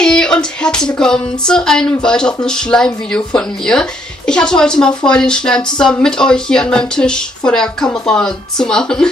Hey und herzlich willkommen zu einem weiteren Schleimvideo von mir. Ich hatte heute mal vor, den Schleim zusammen mit euch hier an meinem Tisch vor der Kamera zu machen.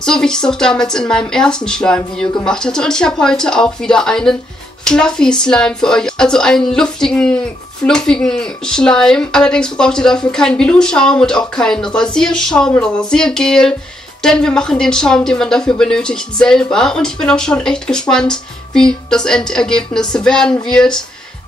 So wie ich es auch damals in meinem ersten Schleimvideo gemacht hatte. Und ich habe heute auch wieder einen Fluffy Slime für euch. Also einen luftigen, fluffigen Schleim. Allerdings braucht ihr dafür keinen Bilou-Schaum und auch keinen Rasierschaum oder Rasiergel. Denn wir machen den Schaum, den man dafür benötigt, selber. Und ich bin auch schon echt gespannt, wie das Endergebnis werden wird.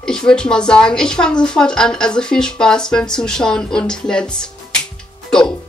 Ich würde mal sagen, ich fange sofort an. Also viel Spaß beim Zuschauen und let's go!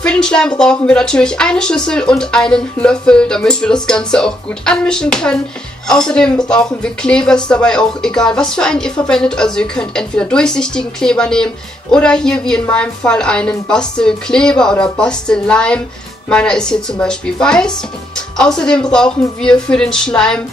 Für den Schleim brauchen wir natürlich eine Schüssel und einen Löffel, damit wir das Ganze auch gut anmischen können. Außerdem brauchen wir Kleber, ist dabei auch egal, was für einen ihr verwendet. Also ihr könnt entweder durchsichtigen Kleber nehmen oder hier wie in meinem Fall einen Bastelkleber oder Bastelleim. Meiner ist hier zum Beispiel weiß. Außerdem brauchen wir für den Schleim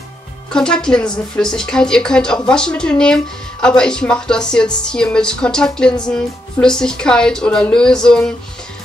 Kontaktlinsenflüssigkeit. Ihr könnt auch Waschmittel nehmen, aber ich mache das jetzt hier mit Kontaktlinsenflüssigkeit oder Lösung.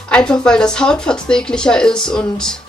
Einfach weil das hautverträglicher ist und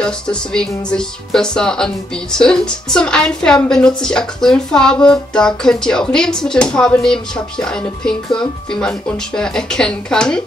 das deswegen sich besser anbietet. Zum Einfärben benutze ich Acrylfarbe. Da könnt ihr auch Lebensmittelfarbe nehmen. Ich habe hier eine pinke, wie man unschwer erkennen kann.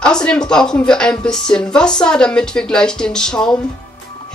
Außerdem brauchen wir ein bisschen Wasser, damit wir gleich den Schaum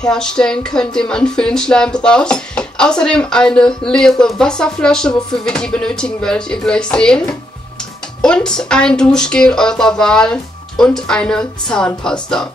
herstellen können, den man für den Schleim braucht. Außerdem eine leere Wasserflasche, wofür wir die benötigen, werdet ihr gleich sehen. Und ein Duschgel eurer Wahl und eine Zahnpasta.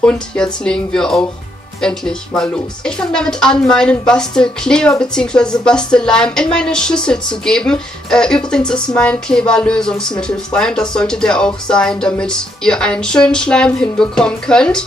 Und jetzt legen wir auch endlich mal los. Ich fange damit an, meinen Bastelkleber bzw. Bastelleim in meine Schüssel zu geben. Äh, übrigens ist mein Kleber lösungsmittelfrei und das sollte der auch sein, damit ihr einen schönen Schleim hinbekommen könnt.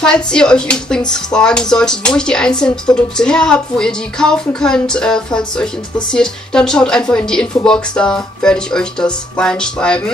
Falls ihr euch übrigens fragen solltet, wo ich die einzelnen Produkte her habe, wo ihr die kaufen könnt, äh, falls es euch interessiert, dann schaut einfach in die Infobox, da werde ich euch das reinschreiben.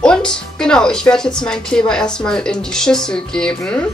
Und genau, ich werde jetzt meinen Kleber erstmal in die Schüssel geben.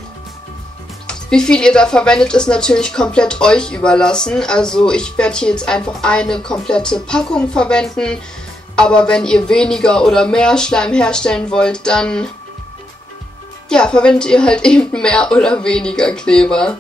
Wie viel ihr da verwendet, ist natürlich komplett euch überlassen. Also ich werde hier jetzt einfach eine komplette Packung verwenden. Aber wenn ihr weniger oder mehr Schleim herstellen wollt, dann ja, verwendet ihr halt eben mehr oder weniger Kleber.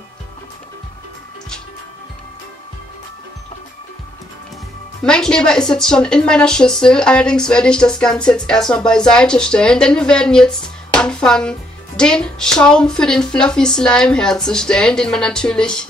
Mein Kleber ist jetzt schon in meiner Schüssel, allerdings werde ich das Ganze jetzt erstmal beiseite stellen, denn wir werden jetzt anfangen, den Schaum für den Fluffy Slime herzustellen, den man natürlich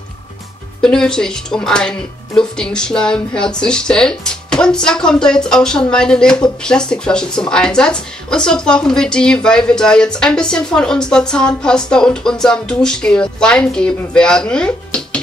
benötigt, um einen luftigen Schleim herzustellen. Und zwar kommt da jetzt auch schon meine leere Plastikflasche zum Einsatz. Und zwar brauchen wir die, weil wir da jetzt ein bisschen von unserer Zahnpasta und unserem Duschgel reingeben werden.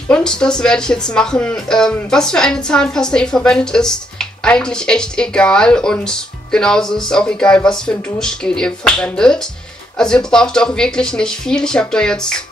Und das werde ich jetzt machen. Ähm, was für eine Zahnpasta ihr verwendet, ist eigentlich echt egal. Und genauso ist es auch egal, was für ein Duschgel ihr verwendet. Also ihr braucht auch wirklich nicht viel. Ich habe da jetzt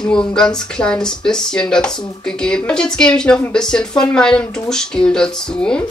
nur ein ganz kleines bisschen dazu gegeben. Und jetzt gebe ich noch ein bisschen von meinem Duschgel dazu.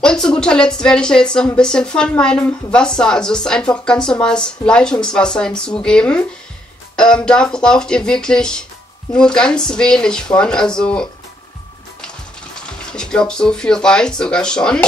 Und zu guter Letzt werde ich da jetzt noch ein bisschen von meinem Wasser, also es ist einfach ganz normales Leitungswasser hinzugeben. Ähm, da braucht ihr wirklich nur ganz wenig von. Also ich glaube, so viel reicht sogar schon.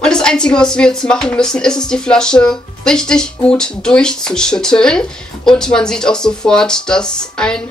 Und das Einzige, was wir jetzt machen müssen, ist es, die Flasche richtig gut durchzuschütteln. Und man sieht auch sofort, dass ein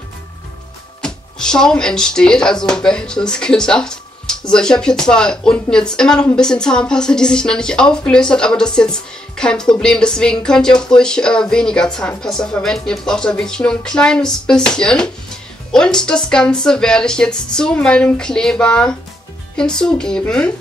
Schaum entsteht. Also wer hätte es gedacht. So, ich habe hier zwar unten jetzt immer noch ein bisschen Zahnpasta, die sich noch nicht aufgelöst hat, aber das ist jetzt kein Problem. Deswegen könnt ihr auch durch äh, weniger Zahnpasta verwenden. Ihr braucht da wirklich nur ein kleines bisschen. Und das Ganze werde ich jetzt zu meinem Kleber hinzugeben.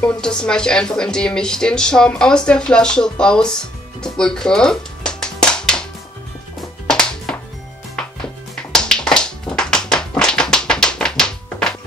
Und das mache ich einfach, indem ich den Schaum aus der Flasche rausdrücke.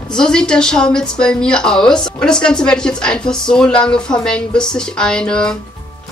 So sieht der Schaum jetzt bei mir aus. Und das Ganze werde ich jetzt einfach so lange vermengen, bis ich eine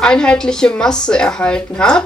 einheitliche Masse erhalten habe.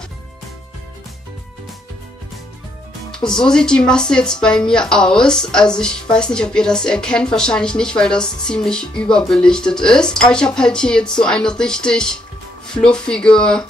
So sieht die Masse jetzt bei mir aus. Also ich weiß nicht, ob ihr das erkennt. Wahrscheinlich nicht, weil das ziemlich überbelichtet ist. Aber ich habe halt hier jetzt so eine richtig fluffige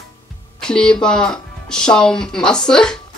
Kleber-Schaummasse.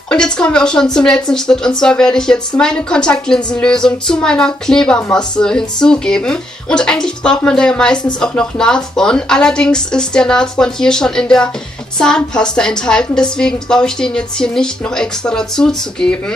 Und jetzt kommen wir auch schon zum letzten Schritt und zwar werde ich jetzt meine Kontaktlinsenlösung zu meiner Klebermasse hinzugeben. Und eigentlich braucht man da ja meistens auch noch Natron. Allerdings ist der Natron hier schon in der Zahnpasta enthalten, deswegen brauche ich den jetzt hier nicht noch extra dazu zu geben.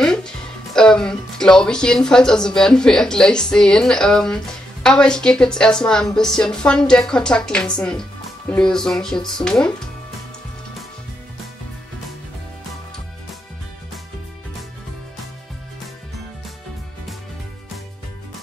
Ähm, Glaube ich jedenfalls, also werden wir ja gleich sehen. Ähm, aber ich gebe jetzt erstmal ein bisschen von der Kontaktlinsenlösung hierzu.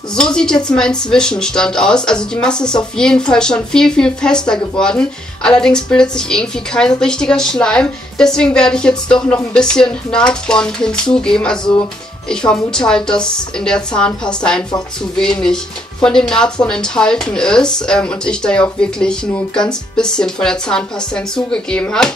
So sieht jetzt mein Zwischenstand aus. Also die Masse ist auf jeden Fall schon viel, viel fester geworden. Allerdings bildet sich irgendwie kein richtiger Schleim. Deswegen werde ich jetzt doch noch ein bisschen Natron hinzugeben. Also ich vermute halt, dass in der Zahnpasta einfach zu wenig von dem Natron enthalten ist. Ähm, und ich da ja auch wirklich nur ganz bisschen von der Zahnpasta hinzugegeben habe.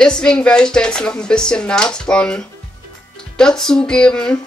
Deswegen werde ich da jetzt noch ein bisschen Natron dazugeben.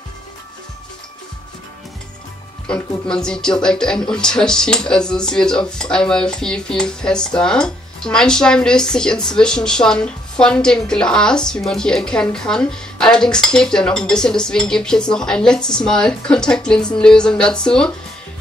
Und gut, man sieht direkt einen Unterschied. Also es wird auf einmal viel, viel fester. Mein Schleim löst sich inzwischen schon von dem Glas, wie man hier erkennen kann. Allerdings klebt er noch ein bisschen, deswegen gebe ich jetzt noch ein letztes Mal Kontaktlinsenlösung dazu.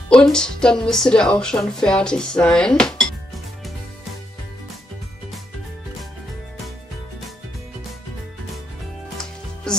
Und dann müsste der auch schon fertig sein.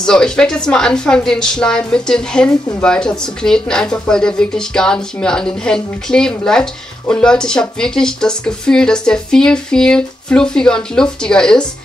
So, ich werde jetzt mal anfangen, den Schleim mit den Händen weiter zu kneten, einfach weil der wirklich gar nicht mehr an den Händen kleben bleibt. Und Leute, ich habe wirklich das Gefühl, dass der viel, viel fluffiger und luftiger ist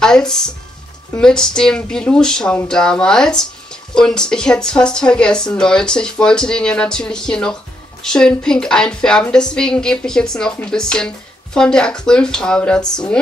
als mit dem Bilou-Schaum damals. Und ich hätte es fast vergessen, Leute. Ich wollte den ja natürlich hier noch schön pink einfärben. Deswegen gebe ich jetzt noch ein bisschen von der Acrylfarbe dazu.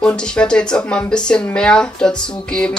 Und ich werde jetzt auch mal ein bisschen mehr dazu geben.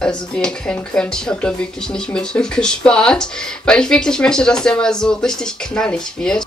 Also wie ihr erkennen könnt, ich habe da wirklich nicht mit gespart, weil ich wirklich möchte, dass der mal so richtig knallig wird.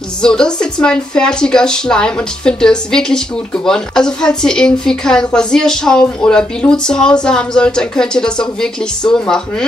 So, das ist jetzt mein fertiger Schleim und ich finde, der ist wirklich gut geworden. Also falls ihr irgendwie keinen Rasierschaum oder Bilou zu Hause haben sollt, dann könnt ihr das auch wirklich so machen.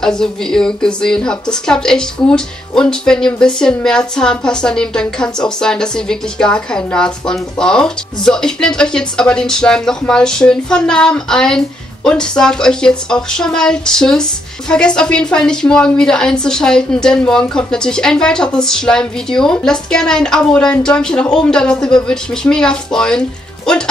Also wie ihr gesehen habt, das klappt echt gut. Und wenn ihr ein bisschen mehr Zahnpasta nehmt, dann kann es auch sein, dass ihr wirklich gar keinen Natron braucht. So, ich blende euch jetzt aber den Schleim nochmal schön von Namen ein und sage euch jetzt auch schon mal Tschüss. Vergesst auf jeden Fall nicht morgen wieder einzuschalten, denn morgen kommt natürlich ein weiteres Schleimvideo. Lasst gerne ein Abo oder ein Däumchen nach oben da, darüber würde ich mich mega freuen. Und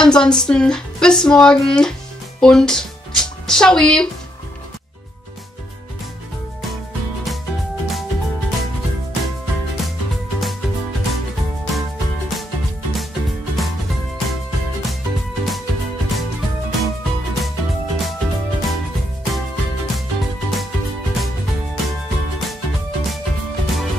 ansonsten bis morgen und ciao!